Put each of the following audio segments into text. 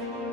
Asake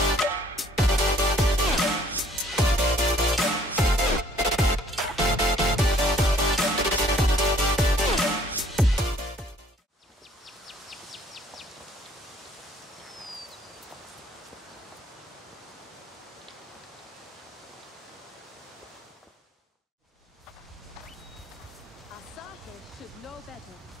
better.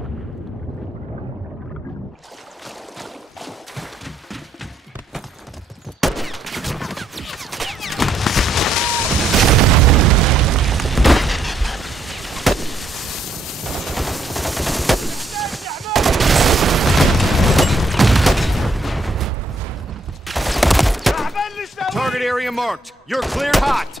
Target area marked. You're cleared hot.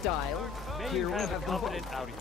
Style. May Here you we have a have them both. confident outing.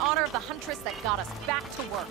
Honor of the huntress that got us back to work.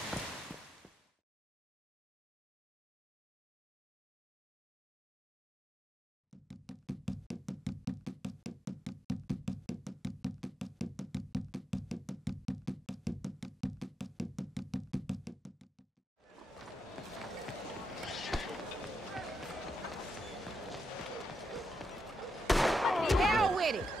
Hell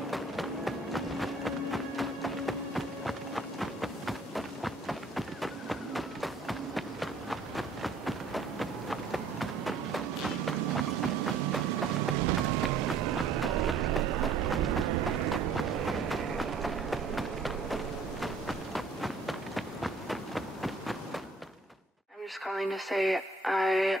calling to say I